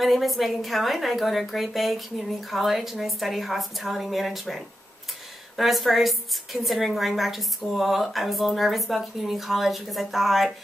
My name is Meagan Cowan. I go to Great Bay Community College and I study hospitality management. When I was first considering going back to school, I was a little nervous about community college because I thought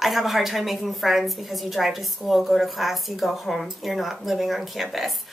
I'd have a hard time making friends because you drive to school, go to class, you go home, you're not living on campus.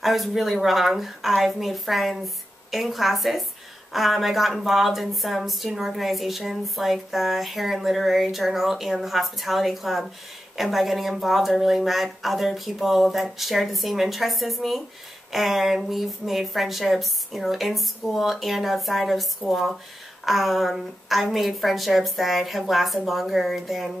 I was really wrong. I've made friends in classes. Um, I got involved in some student organizations like the Heron Literary Journal and the Hospitality Club. And by getting involved I really met other people that shared the same interests as me. And we've made friendships you know in school and outside of school. Um, I've made friendships that have lasted longer than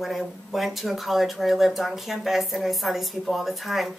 when I went to a college where I lived on campus and I saw these people all the time.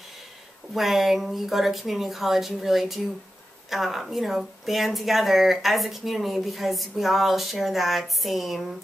When you go to a community college you really do um, you know band together as a community because we all share that same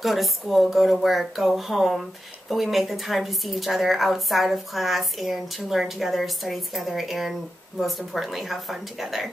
go to school, go to work, go home, but we make the time to see each other outside of class and to learn together, study together, and most importantly, have fun together.